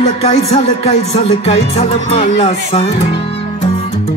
तुला काय झालं काय झालं काय झालं मला सांग.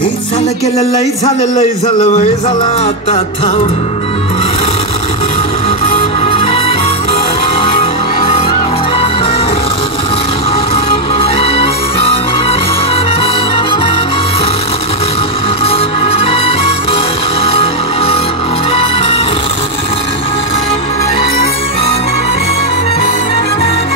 हे झालं गेलं लय झालं लय झालं वय झालं आता थांब.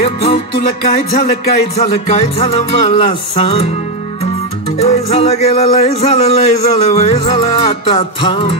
ए भाऊ तुला काय झालं काय झालं काय झालं मला सांग. ए झालं गेलं लय झालं लय झालं वय झालं आता थांब.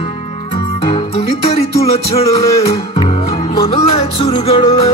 कुणीतरी तुला छळलंय मन लय चुरगडलंय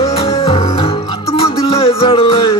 आतमध्ये लय जडलंय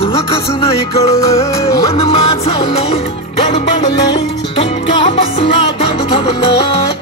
तुला कसं नाही कळलंय? मन माझ लय गडबडलंय धक्का बसला धड धडलंय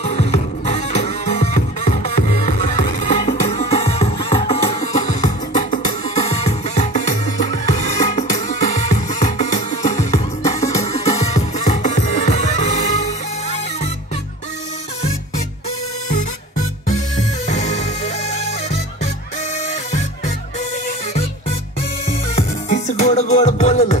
तीच गोड गोड बोलणं.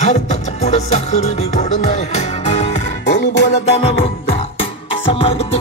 भारताच्या पुढं साखर गोड नाही. कोण बोलताना मुद्दा. असा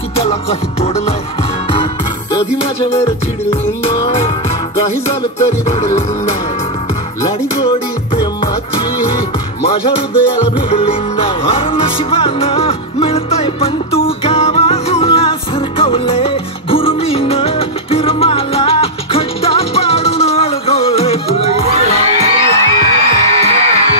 की त्याला काही तोड नाही. कधी माझ्यावर चिडली नाही. काही झालं तरी रडली नाही. लाडी गोडी प्रेमाची माझ्या हृदयाला भिडली नाही. नशिबाना